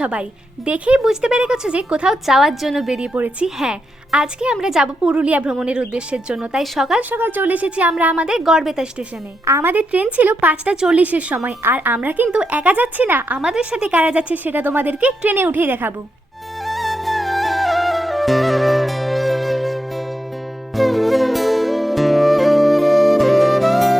সবাই। দেখেই বুঝতে পেরে গেছো যে কোথাও যাওয়ার জন্য বেরিয়ে পড়েছি। হ্যাঁ আজকে আমরা যাব পুরুলিয়া ভ্রমণের উদ্দেশ্যের জন্য। তাই সকাল সকাল চলে এসেছি আমরা আমাদের গড়বেতা স্টেশনে। আমাদের ট্রেন ছিল পাঁচটা চল্লিশের সময়, আর আমরা কিন্তু একা যাচ্ছি না। আমাদের সাথে কারা যাচ্ছে সেটা তোমাদেরকে ট্রেনে উঠেই দেখাবো।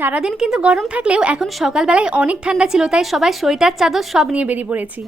সারাদিন কিন্তু গরম থাকলেও এখন সকালবেলায় অনেক ঠান্ডা ছিল, তাই সবাই সোয়েটার, চাদর সব নিয়ে বেরিয়ে পড়েছি।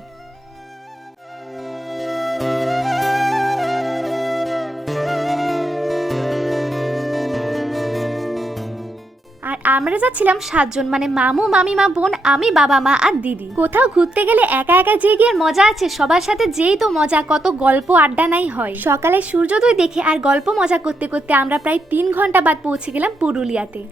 আর আমরা যাচ্ছিলাম সাতজন মানে মামু, মামিমা, বোন, আমি, বাবা, মা আর দিদি। কোথাও ঘুরতে গেলে একা একা যে গিয়ে মজা আছে, সবার সাথে যেই তো মজা, কত গল্প আড্ডা নাই হয়। সকালে সূর্যোদয় দেখে আর গল্প মজা করতে করতে আমরা প্রায় তিন ঘণ্টা বাদ পৌঁছে গেলাম পুরুলিয়াতে।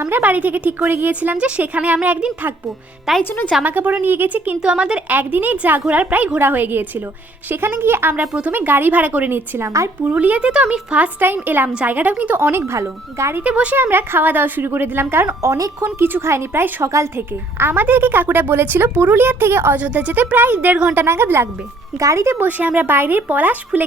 আমরা বাড়ি থেকে ঠিক করে গিয়েছিলাম যে সেখানে আমরা একদিন থাকব। তাই জন্য জামা কাপড়ও নিয়ে গেছি, কিন্তু আমাদের একদিনেই যা ঘোরার প্রায় ঘোরা হয়ে গিয়েছিল। সেখানে গিয়ে আমরা প্রথমে গাড়ি ভাড়া করে নিচ্ছিলাম। আর পুরুলিয়াতে তো আমি ফার্স্ট টাইম এলাম, জায়গাটাও কিন্তু অনেক ভালো। গাড়িতে বসে আমরা খাওয়া দাওয়া শুরু করে দিলাম, কারণ অনেকক্ষণ কিছু খাইনি প্রায় সকাল থেকে। আমাদেরকে কাকুটা বলেছিল, পুরুলিয়ার থেকে অযোধ্যা যেতে প্রায় দেড় ঘণ্টা নাগাদ লাগবে। গাড়িতে বসে আমরা বাইরের পলাশ ফুলে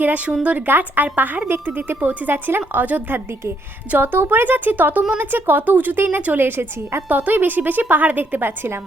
ঘেরা সুন্দর গাছ আর পাহাড় দেখতে দেখতে পৌঁছে যাচ্ছিলাম অযোধ্যার দিকে। যত উপরে যাচ্ছি, তত মনে হচ্ছে কত উঁচুতেই না চলে এসেছি আর ততই বেশি বেশি পাহাড় দেখতে পাচ্ছিলাম।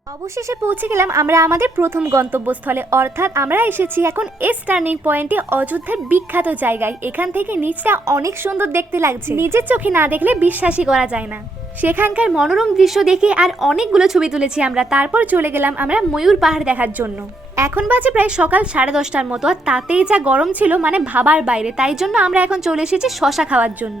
অবশেষে পৌঁছে গেলাম আমরা আমাদের প্রথম গন্তব্যস্থলে। অর্থাৎ আমরা এসেছি এখন এস টার্নিং পয়েন্টে অযোধ্যার বিখ্যাত জায়গায়। এখান থেকে নিচটা অনেক সুন্দর দেখতে লাগছে। নিজের চোখে না দেখলে বিশ্বাসই করা যায় না। সেখানকার মনোরম দৃশ্য দেখে আর অনেকগুলো ছবি তুলেছি আমরা। তারপর চলে গেলাম আমরা ময়ূর পাহাড় দেখার জন্য। এখন বাজে প্রায় সকাল সাড়ে দশটার মতো আর তাতেই যা গরম ছিল মানে ভাবার বাইরে। তাই জন্য আমরা এখন চলে এসেছি শশা খাওয়ার জন্য।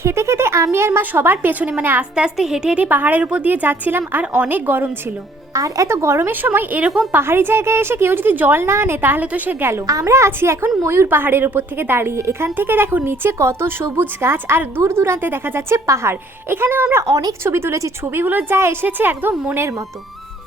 খেতে খেতে আমি আর মা সবার পেছনে মানে আস্তে আস্তে হেঁটে হেঁটে পাহাড়ের উপর দিয়ে যাচ্ছিলাম আর অনেক গরম ছিল। আর এত গরমের সময় এরকম পাহাড়ি জায়গায় এসে কেউ যদি জল না আনে, তাহলে তো সে গেল। আমরা আছি এখন ময়ূর পাহাড়ের উপর থেকে দাঁড়িয়ে। এখান থেকে দেখো নিচে কত সবুজ গাছ আর দূর দূরান্তে দেখা যাচ্ছে পাহাড়। এখানেও আমরা অনেক ছবি তুলেছি। ছবিগুলো যা এসেছে একদম মনের মতো।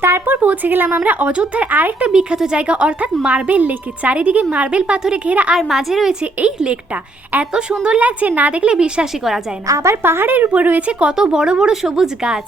তারপর পৌঁছে গেলাম আমরা অযোধ্যার আরেকটা বিখ্যাত জায়গা, অর্থাৎ মার্বেল লেকে। চারিদিকে মার্বেল পাথরে ঘেরা আর মাঝে রয়েছে এই লেকটা। এত সুন্দর লাগছে, না দেখলে বিশ্বাসই করা যায় না। আবার পাহাড়ের উপর রয়েছে কত বড় বড় সবুজ গাছ।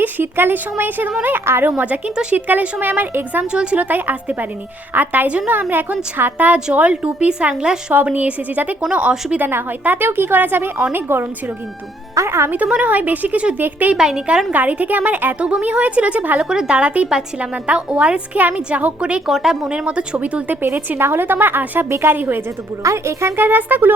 সুন্দর শীতকালের সময় এসে মনে হয় আরও মজা, কিন্তু শীতকালের সময় আমার এক্সাম চলছিল তাই আসতে পারিনি। আর তাই জন্য আমরা এখন ছাতা, জল, টুপি, সানগ্লাস সব নিয়ে এসেছি যাতে কোনো অসুবিধা না হয়। তাতেও কি করা যাবে? অনেক গরম ছিল কিন্তু। আর আমি তো মনে হয় বেশি কিছু দেখতেই পাইনি, কারণ গাড়ি থেকে আমার এত বমি হয়েছিল যে ভালো করে দাঁড়াতেই পারছিলাম না। তাও ওআরএস খেয়ে আমি যা হোক করে কটা মনের মতো ছবি তুলতে পেরেছি, না হলে তো আমার আশা বেকারই হয়ে যেত পুরো। আর এখানকার রাস্তাগুলো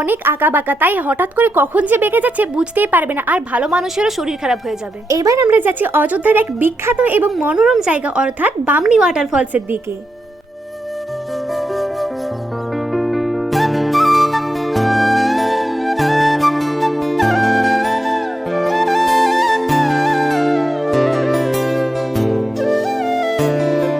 অনেক আঁকা বাঁকা তাই হঠাৎ করে কখন যে বেঁকে যাচ্ছে বুঝতেই পারবে না, আর ভালো মানুষেরও শরীর খারাপ হয়ে যাবে। এবার আমরা যাচ্ছি অযোধ্যার এক বিখ্যাত এবং মনোরম জায়গা, অর্থাৎ বামনি ওয়াটারফলসের দিকে।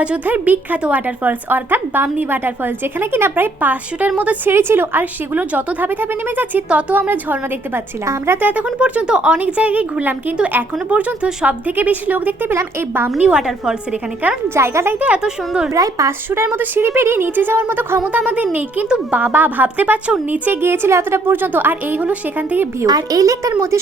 অযোধ্যার বিখ্যাত ওয়াটারফলস অর্থাৎ বামনি ওয়াটারফলস যেখানে কিনা প্রায় পাঁচশোটার মতো ছেড়ে ছিল, আর সেগুলো যত ধাপে ধাপে নেমে যাচ্ছে, তত আমরা ঝর্ণা দেখতে পাচ্ছিলাম। আমরা তো এতক্ষণ পর্যন্ত অনেক জায়গায় ঘুরলাম, কিন্তু এখনও পর্যন্ত সব থেকে বেশি লোক দেখতে পেলাম এই বামনি ওয়াটারফলসের এখানে, কারণ জায়গাটাই তো এত সুন্দর। প্রায় পাঁচশোটার মতো সিঁড়ি পেরিয়ে নিচে যাওয়ার মতো ক্ষমতা আমাদের নেই, কিন্তু বাবা, ভাবতে পারছ, নিচে গিয়েছিল এতটা পর্যন্ত, আর এই হলো সেখান থেকে ভিউ আর এই লেকটার মধ্যে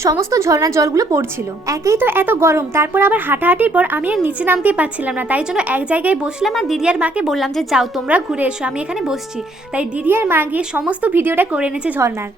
সমস্ত ঝর্ণার জলগুলো পড়ছিল। একেই তো এত গরম, তারপর আবার হাঁটাহাঁটির পর আমি আর নিচে নামতেই পারছিলাম না, তাই জন্য এক জায়গায় বসলাম আর দিদিয়ার মাকে বললাম যে যাও, তোমরা ঘুরে এসো, আমি এখানে বসছি। তাই দিদিয়ার মা গিয়ে সমস্ত ভিডিওটা করে এনেছে ঝর্ণার।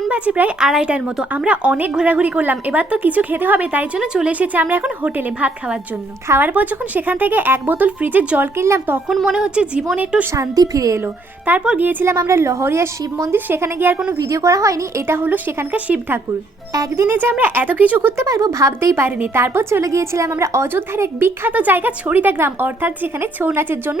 প্রায় আড়াইটার মতো। আমরা অনেক ঘোরাঘুরি করলাম। এবার তো কিছু খেতে হবে, তাই জন্য চলে এসেছি আমরা এখন হোটেলে ভাত খাওয়ার জন্য। খাওয়ার পর যখন সেখান থেকে এক বোতল ফ্রিজের জল কিনলাম, তখন মনে হচ্ছে জীবনে একটু শান্তি ফিরে এলো। তারপর গিয়েছিলাম আমরা লহরিয়া শিব মন্দির। সেখানে গিয়ে আর কোনো ভিডিও করা হয়নি। এটা হলো সেখানকার শিব ঠাকুর। একদিনে যে আমরা এত কিছু করতে পারব ভাবতেই পারিনি। তারপর চলে গিয়েছিলাম আমরা অযোধ্যার এক বিখ্যাত জায়গা ছড়িদা গ্রাম, অর্থাৎ যেখানে ছৌ নাচের জন্য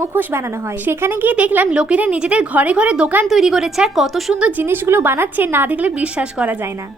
মুখোশ বানানো হয়। সেখানে গিয়ে দেখলাম লোকেরা নিজেদের ঘরে ঘরে দোকান তৈরি করেছে আর কত সুন্দর জিনিসগুলো বানাচ্ছে না দেখলে বিশ্বাস করা যায় না।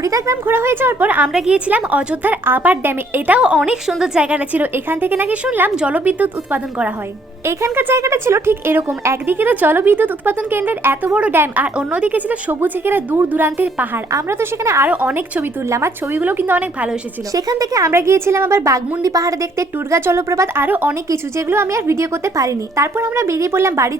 ছড়িদা গ্রাম ঘোরা হয়ে যাওয়ার পর আমরা গিয়েছিলাম অযোধ্যার আপার ড্যামে। এটাও অনেক সুন্দর জায়গাটা ছিল। এখান থেকে নাকি শুনলাম জলবিদ্যুৎ উৎপাদন করা হয়। এখানকার জায়গাটা ছিল ঠিক এরকম। একদিকে তো জলবিদ্যুৎ উৎপাদন কেন্দ্রের এত বড় ড্যাম আর অন্যদিকে ছিল সবুজ ঘেরা দূর দূরান্তের পাহাড়। আমরা তো সেখানে আরও অনেক ছবি তুললাম আর ছবিগুলো কিন্তু অনেক ভালো এসেছিল। সেখান থেকে আমরা গিয়েছিলাম আবার বাগমুন্ডি পাহাড় দেখতে টুরগা জলপ্রপাত, আরও অনেক কিছু যেগুলো আমি আর ভিডিও করতে পারিনি। তারপর আমরা বেরিয়ে পড়লাম বাড়ি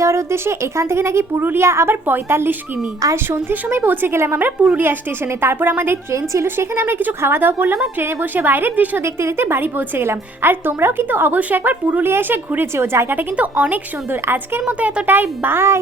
যাওয়ার উদ্দেশ্যে। এখান থেকে নাকি পুরুলিয়া, আবার পঁয়তাল্লিশ কিমি। আর সন্ধ্যের সময় পৌঁছে গেলাম আমরা পুরুলিয়া স্টেশনে। তারপর আমাদের ট্রেন ছিল, সেখানে আমরা কিছু খাওয়া দাওয়া করলাম আর ট্রেনে বসে বাইরের দৃশ্য দেখতে দেখতে বাড়ি পৌঁছে গেলাম। আর তোমরাও কিন্তু অবশ্যই একবার পুরুলিয়া এসে ঘুরে যেও। জায়গাটা কিন্তু অনেক সুন্দর। আজকের মতো এতটাই। বাই